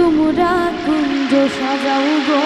তোমরা কুঞ্জ সাজাও গো।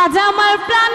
আজ আমার প্রাণ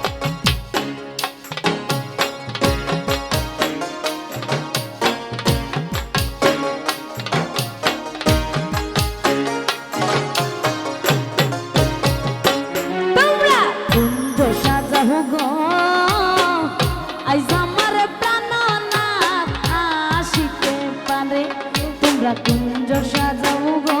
তোমরা কুঞ্জ সাজাও গো।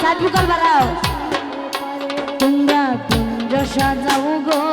সাজু কল বাড়াও। তোমরা কুঞ্জ সাজাও গো।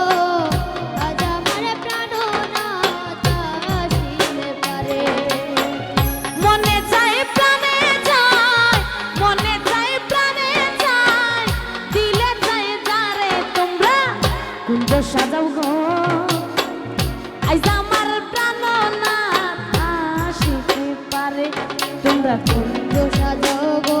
তোমরা কুঞ্জ সাজগো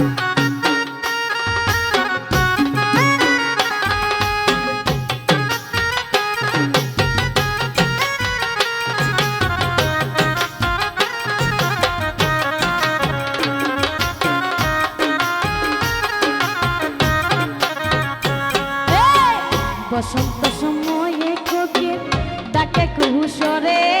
তাকে কুহুসরে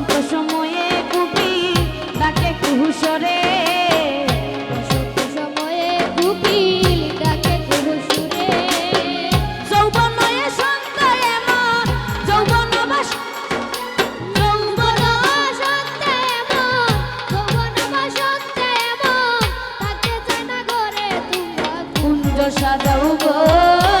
সাজাও গো।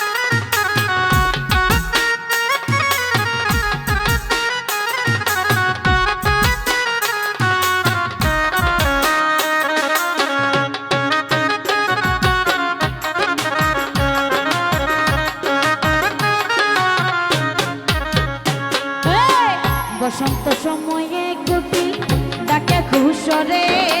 ঈশ্বরে।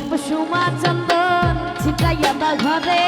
গোলাপ সুমা চন্দন ছিটাইয়া বা ঘরে।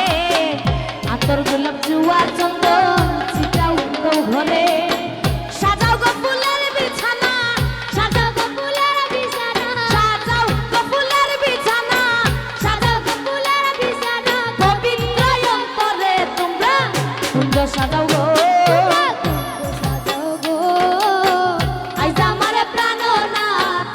আতর গোলাপ জুয়া চন্দন ছিটাও তো ঘরে।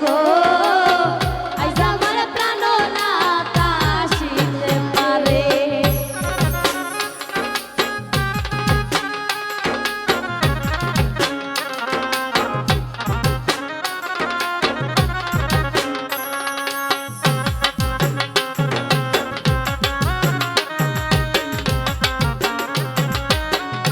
গো।